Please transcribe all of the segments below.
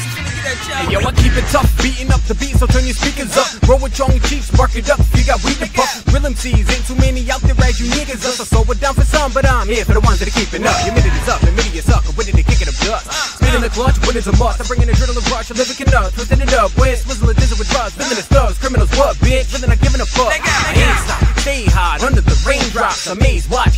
Hey, yo, I keep it tough, beating up the beat, so turn your speakers up. Roll with strong cheeks, spark it up. You got weed to puff. Real MCs, ain't too many out there as you niggas up. So slow it down for some, but I'm here for the ones that are keeping up. Your minute is up, and minute is up, and winning to kick it up dust. Spinning the clutch, winning's a must. I'm bringing adrenaline rush, I'm living up, twisting it up. When swizzle and dizzle with drugs, feeling the thugs, criminals, what, bitch? Really not giving a fuck. I ain't stop, stay hot under the raindrops. Amaze, watch,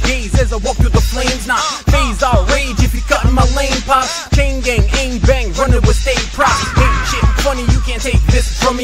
gaze as I walk through the flames. Not phase, all rage if you cut in my lane, pop.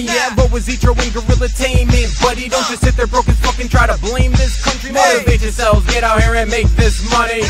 This from me. Yeah, but was Etro and Gorilla Tainment. Buddy, don't just sit there broke as fucking try to blame this country. Motivate yourselves, get out here and make this money.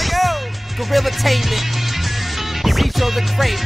Gorilla Tainment. Zitro the Great.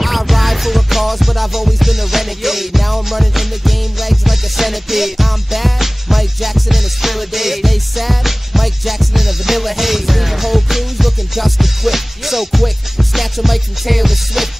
I ride for a cause, but I've always been a renegade. Now I'm running in the game, legs like a centipede. I'm bad, Mike Jackson in his thriller days. They sad, Mike Jackson in a vanilla haze. Leaving whole crews looking dusty quick, so quick. Snatch a mic from Taylor Swift.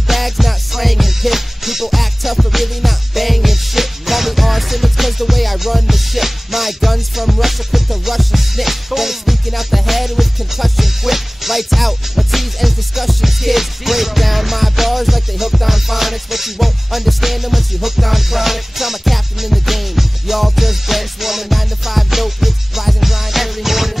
Tough, but really not banging shit. Call me R. Simmons, cause the way I run the ship. My guns from Russia, quick to rush and snip. Then it's speaking out the head with concussion quick. Lights out, my T's ends discussions, kids. Break down my bars like they hooked on phonics, but you won't understand them once you hooked on chronic. i I'm a captain in the game. Y'all just bench warming, nine to five dope hits, rise and grind early morning.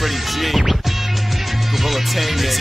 Freddie G. Gorilla Tainment.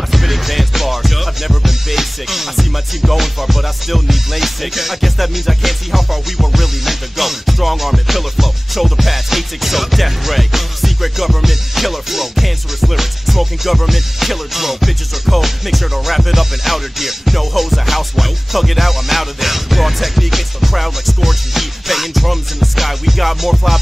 I spit advanced bars. I've never been basic. I see my team going far, but I still need LASIK. I guess that means I can't see how far we were really meant to go. Hmm. Strong arm and pillar flow, shoulder pads, 860, death ray. Secret government, killer flow, cancerous lyrics, smoking government, killer drone. Hmm. Bitches are cold, make sure to wrap it up in outer gear. No hose, a housewife. Tug it out, I'm out of there. Hmm. Raw technique hits the crowd like scorching heat. Banging drums in the sky, we got more fly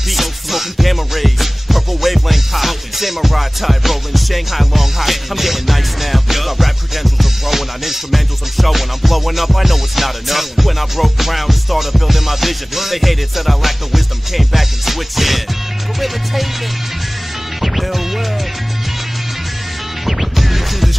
beats. Smoking gamma rays, purple wavelength pop. Samurai tie long high. I'm getting nice now. My rap credentials are growing. On instrumentals, I'm showing. I'm blowing up. I know it's not enough. When I broke ground and started building my vision, they hated, said I lacked the wisdom. Came back and switched it. Gorilla Tainment. Ill will.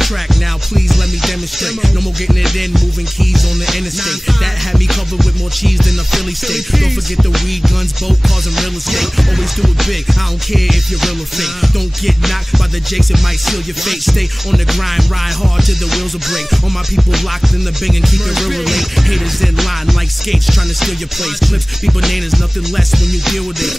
Track now please let me demonstrate. No more getting it in moving keys on the interstate. That had me covered with more cheese than a philly steak. don't forget the weed guns boat cars and real estate. Always do it big i don't care if you're real or fake. Don't get knocked by the jakes it might seal your fate. Stay on the grind ride hard till the wheels will break. All my people locked in the bing and keep it real late. haters in line skates trying to steal your place clips be bananas nothing less when you deal with it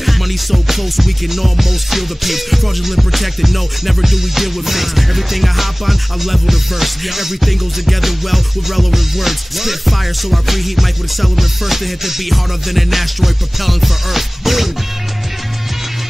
money so close we can almost feel the pace fraudulent protected no never do we deal with fakes everything i hop on I level the verse. Everything goes together well with relevant words. Spit fire, so I preheat mic with accelerant first to hit the beat harder than an asteroid propelling for Earth. Boom.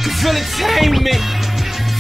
Entertainment.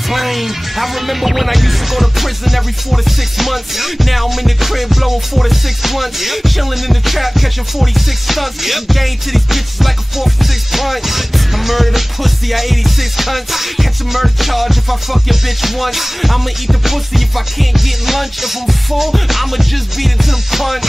Flame. I remember when I used to go to prison every four to six months. Now I'm in the crib blowing four to six months. Chilling in the trap, catching 46 stunts. Kicking game to these bitches like a 4-6 punch. I murdered a pussy, I 86 cunts. Catch a murder charge if I fuck your bitch once. I'ma eat the pussy if I can't get lunch. If I'm full, I'ma just beat it to them punch.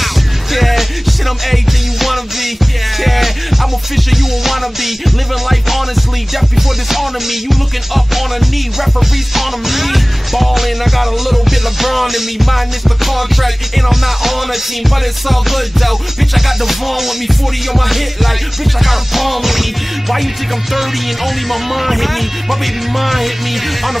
Yeah, shit, I'm everything you wanna be. Yeah, I'm official, you a wannabe. Living life honestly, death before dishonor me. You looking up on a knee, referees on a me. Ballin', I got a little bit LeBron in me. Mine is the contract, and I'm not on a team, but it's all good though. Bitch, I I got the Vaughn with me, 40 on my hit like, bitch, I got a palm with me. Why you think I'm 30 and only my mind hit me? My baby mind hit me on the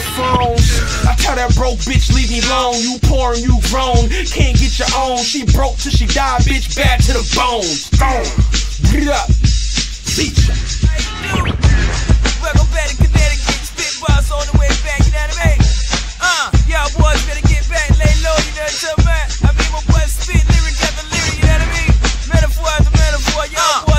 phone. I tell that broke bitch, leave me alone. You poor and you grown, can't get your own. She broke till she died, bitch, bad to the bone. Get up, beat